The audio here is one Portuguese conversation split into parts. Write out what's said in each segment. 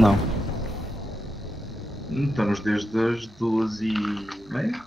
Não. Hum, Estamos desde as duas e meia?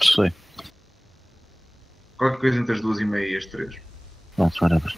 Sei. Qualquer coisa entre as duas e meia e as três. Pronto, whatever.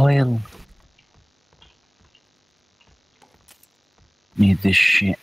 Coil. Need this shit.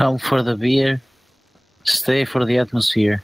Come for the beer, stay for the atmosphere.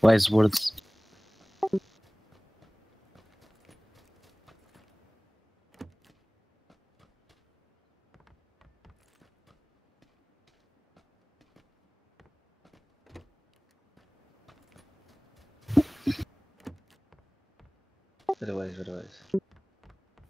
Wise words. Otherwise, otherwise.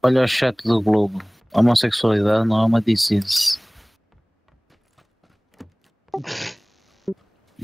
Olha o chat do Globo. Homossexualidade não é uma disease.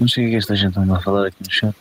Não sei o que esta gente anda a falar aqui no chat.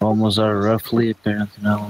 Homos are roughly apparent now.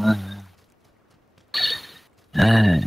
Ah.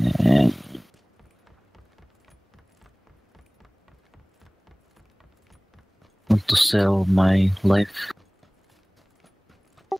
Want to sell my life.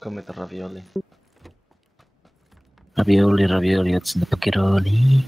Comete ravioli. Ravioli, ravioli, it's in the paccheroni.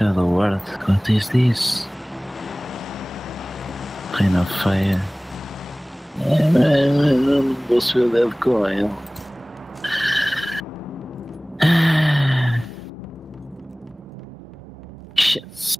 Shadow Earth, what is this? Rain of Fire. What's with that coil? Jesus.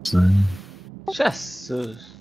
Jesus!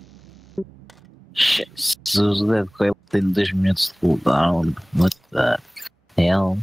Jesus, Dead Coil tem 2 minutos de cooldown. What the hell?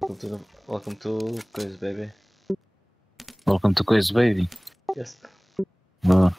Welcome to, welcome to coisa, baby. Welcome to Coisa Baby. Yes. Boa.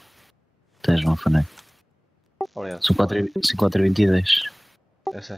Tens uma faneca. Obrigado. São 4 e- são 4 e 22. Eu sei.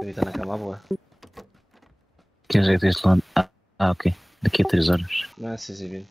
Ele tá na cama boa. Que horas é que tens? Ah, ah, ok. Daqui a 3 horas. Não é 6 e 20.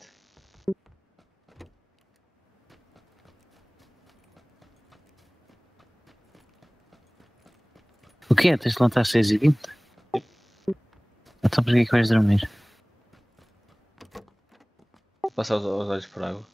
O quê? Tens de levantar às 6 e 20? Então por que é que vais dormir? Passar os, os olhos por água.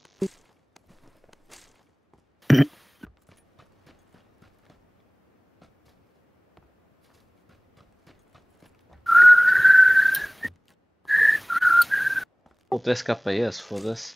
3 KS, foda-se.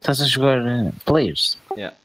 Estás a jogar eh, Players? Yeah.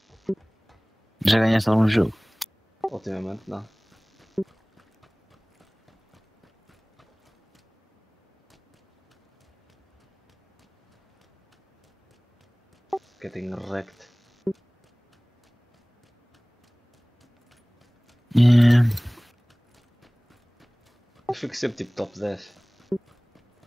Já ganhaste algum jogo? Ultimamente não. Getting wrecked. É, Eu fico sempre tipo top 10.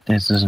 essas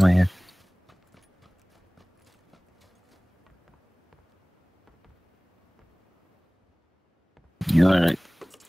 You're a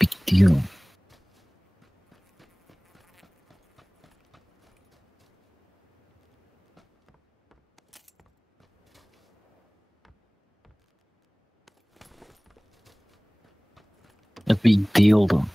big deal. A big deal, though.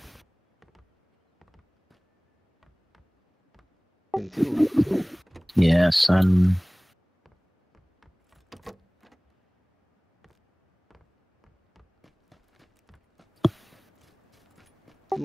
Mentira. Yeah,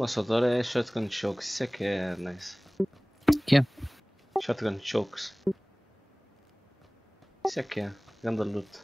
nosso adoro é Shotgun Chokes, isso é que é nice. Que? Shotgun Chokes. Isso é que é, grande luta.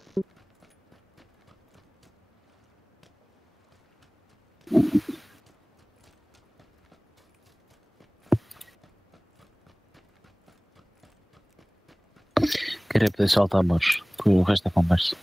Queria poder soltar amores com o resto da conversa.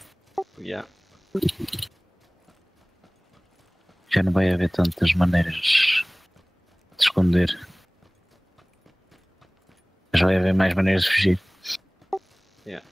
Yeah. Já não vai haver tantas maneiras de esconder. Já vai haver mais maneiras de fugir. Yeah.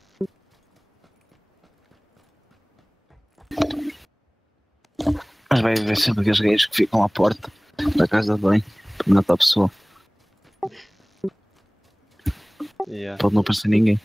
Mas vai haver sempre aqueles gays que ficam à porta da casa de banho para matar a pessoa. Yeah. Pode não aparecer ninguém.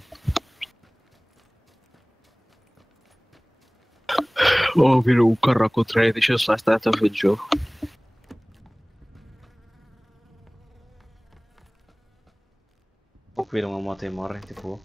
Ou ouvir o carro ao contrário e deixa-se lá estar até o jogo. Ou que viram a moto e morrem, tipo.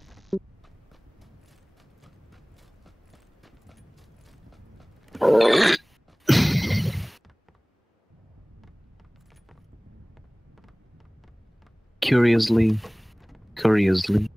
Curiously. Curiously.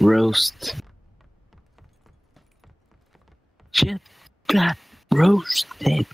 Roast. Shit got roasted.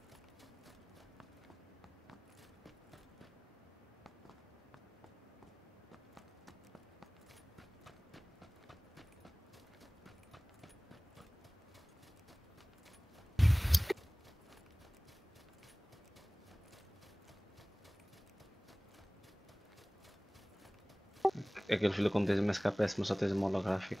Aquele filho com tens uma SKPS, mas só tens uma holográfica.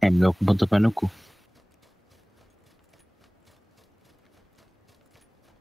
É melhor que um pontapé no cu.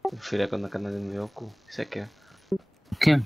Prefiro é quando a canalha me vê ao cu. Isso é que é. O quê?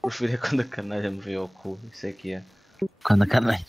Prefiro é quando a canalha me vê ao cu. Isso é que é. Quando a carne.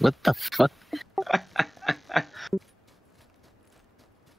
What the fuck?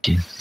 Jesus.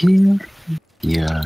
here. Yeah.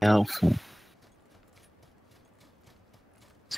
Helpful.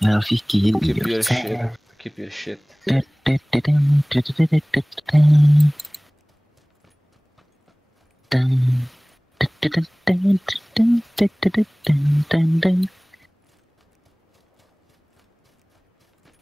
Now if you keep, keep your, your shit. Keep your shit.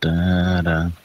Da da.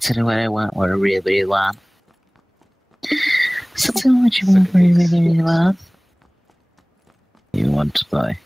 See what I want, what I really want. So tell me what you want for your baby love. You want to buy.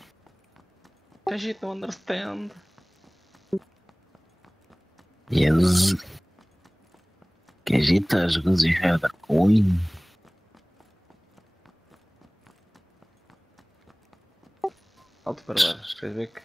A gente não understand. Yes. Cajitas, because you have a coin. Alto para baixo. Queres ver que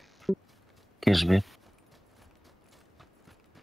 Queres ver?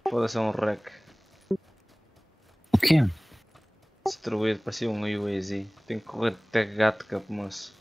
pode ser um rec O quê? destruído, parecia um UAZ. Tem que correr até gato cap, moço.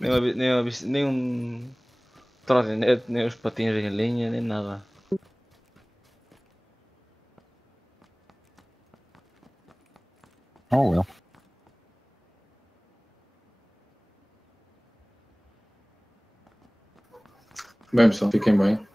Nem, uma, nem, uma, nem um trotinete, nem os patins em linha, nem nada. Oh, well. Bem, pessoal, fiquem bem.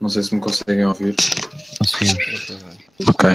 Não sei se me conseguem ouvir. Ok.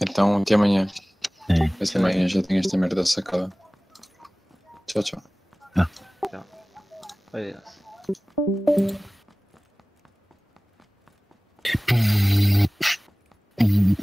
Então, até amanhã. É. Até amanhã já tenho esta merda sacada. Tchau, tchau. Olha isso.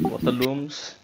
Bota lumes.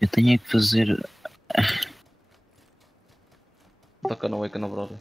Eu tenho que fazer. Toca no Wake no Brother.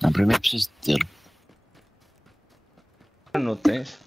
Não, primeiro preciso de ter. Não tens?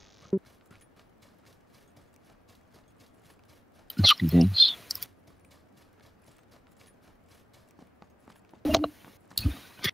Os clientes.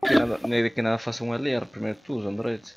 Aqui nada, nem daqui nada faça um LR primeiro que tu, os Androids.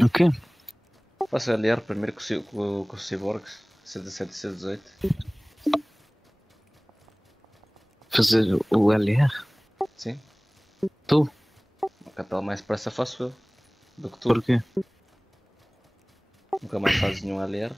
O quê? Faça LR primeiro com, o com os Cyborgs. 77 e 118. Fazer o LR? Sim. Tu? O capital mais pressa faço eu. Do que tu. Porquê? Nunca mais fazes nenhum LR.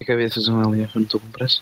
Acabei de fazer um LR, não estou com pressa.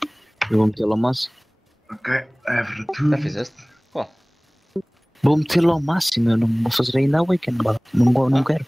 Eu vou metê-lo ao máximo. Ok, Everett. two. Já fizeste? Qual? Vou metê-lo ao máximo, eu não vou fazer ainda a weekend, não, não, não quero.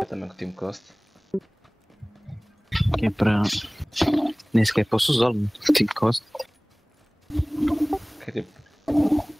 Eu também com o Team Cost. Que é para. Nem sequer posso usá-lo, não tenho costa.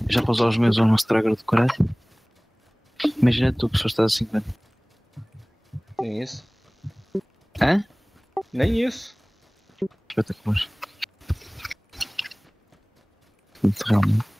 Já para usar os meus ou não estragar do caralho. Imagina tu que só estás a 50. Nem isso. Hã? Nem isso. Espetacular. Muito realmente.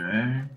Ok.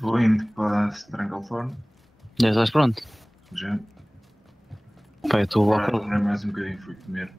Vou indo para Stranglethorn. Já estás pronto? Já. Pá, eu estou a Agora voltar. demorei mais um bocadinho, fui comer.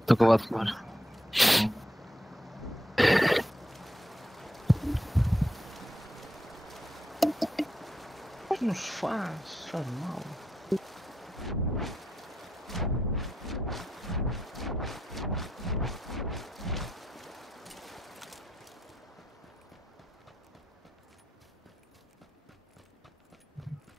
Estou acabado de fumar. Nos faz. Faz mal.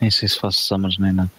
Nem sei se faço summons nem nada.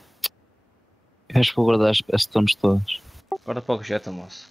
Eu acho que vou guardar as, stones todas. Agora para o Jetta, moço.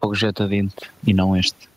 Para o Jetta 20 e não este.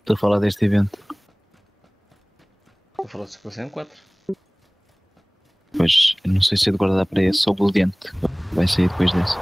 Estou a falar deste evento. Vou falar de Super Saiyan 4. Pois, eu não sei se é de guardar para esse ou o Diante. Vai sair depois desse.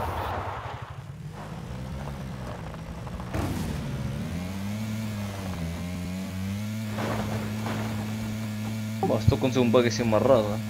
Moço, estou a conduzir um bug assim uma roda.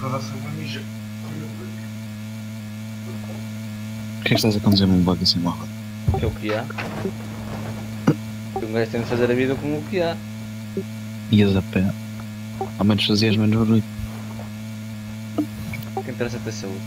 Roda-se uma mija. Por que é que estás a conduzir um bug assim uma roda? É o que há. Um gajo tem de fazer a vida com o que há. Ias a pé. Ao menos fazias menos barulho. O que interessa é ter saúde.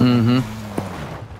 Uhum.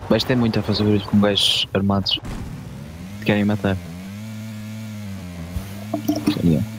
Vais ter muito a fazer barulho com gajos armados que te querem matar. Yeah.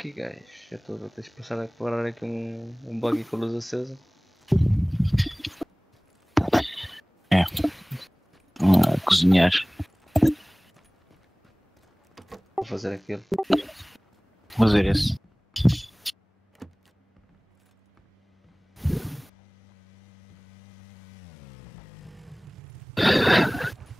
Aqui, gajo. Já estou. Tens de passar a parar aqui um, um buggy com a luz acesa. Ah, cozinhar. Vou fazer aquilo. Vou fazer esse.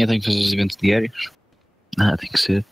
Eu tenho que fazer os eventos diários. Ah, tem que ser.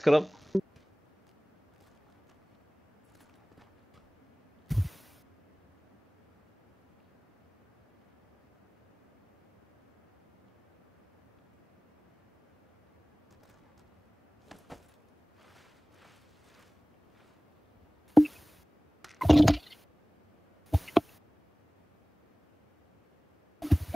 تكرم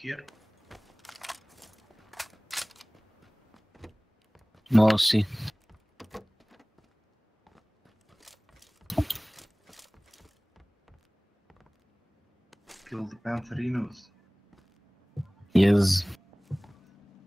Gear. Mouse. Kill the Pantherinos. Yes.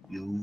You.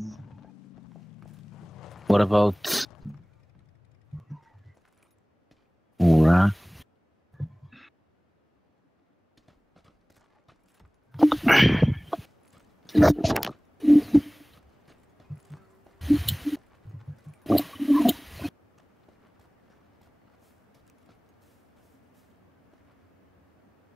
What about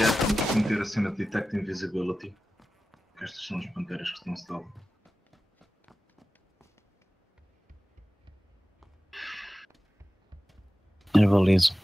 É, temos que meter a cena de Detect Invisibility. Que estas são as panteras que estão stealth. Herbalizo.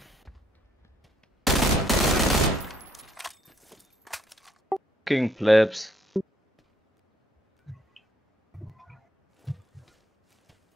King plebs.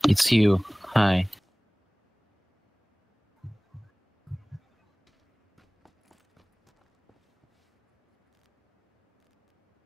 It's you. Hi.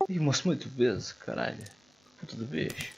Ih, moço, muito vezes, caralho. Puta de vez.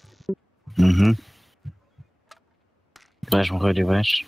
Uhum. Vais morrer e vais.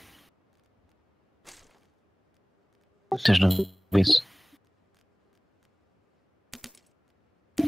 Tens no isso.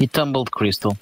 E Tumbled Crystal.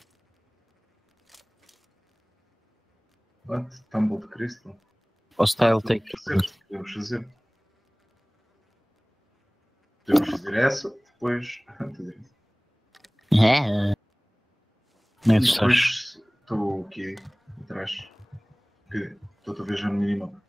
What? Tumble de Crystal? Hostile Take. Podemos fazer. Podemos fazer. Essa, depois. É. Estás. depois estou aqui atrás. Que Estou a ver já no minimapa.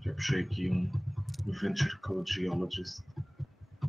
Já puxei aqui um Adventure Code Geologist.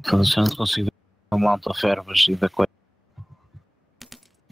Quando já não consigo ver o Mount of Ervas e da coisa.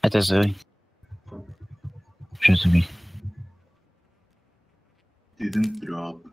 Até sei. Já te vi. Didn't. Drop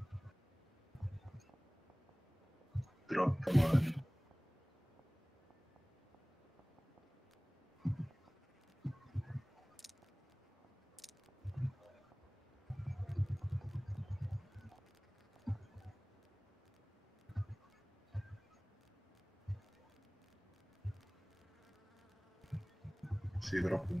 Se drop um.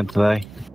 weekend today.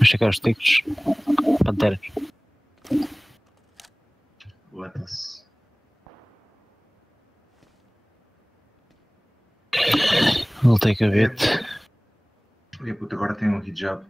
Vou checar os ticos. Panteras. Voltei cabete. E a puta agora tem um hijab.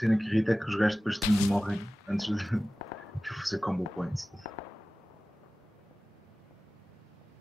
Cena que irrita é que os gajos depois de morrem antes de eu fazer combo points.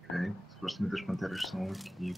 Ok, supostamente as panteras são aqui.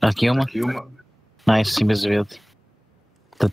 aqui uma. Aqui uma. Nice, sim, mas verde. Da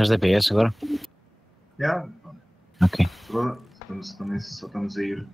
Estás DPS agora? Yeah, Ok. estamos, também só estamos a ir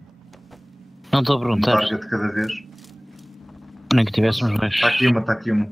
Não estou a perguntar. target de cada vez. Nem que tivéssemos mais. Está aqui uma, está aqui uma.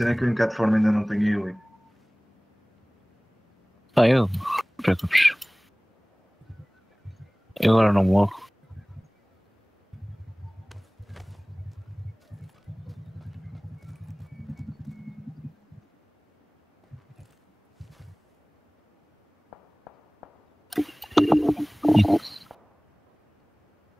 É que eu em cat forma ainda não tenho ele. Pá, eu. Não te preocupes. Eu agora não morro.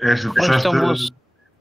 És o isto é um.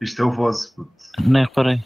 Isto é o vosso, puto. nem reparei.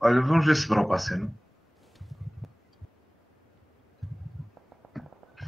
Olha, vamos ver se dropa a cena.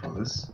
Foda-se.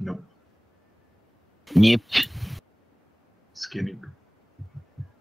Nope. Nip, Skinny.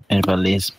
é beleza.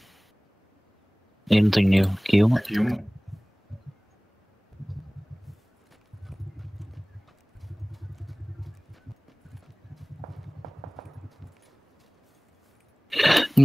Eu não tenho nível. Aqui uma. Aqui uma.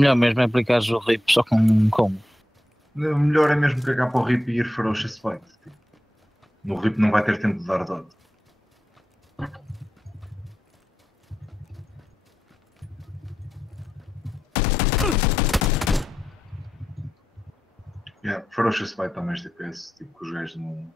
Melhor mesmo é aplicar o RIP só com com. O melhor é mesmo cagar para o RIP e ir Ferocious Fight. tipo. No RIP não vai ter tempo de dar dot. Yeah, Ferocious Fight está mais DPS, tipo que os gajos não,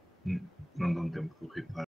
não dão tempo do RIP dar.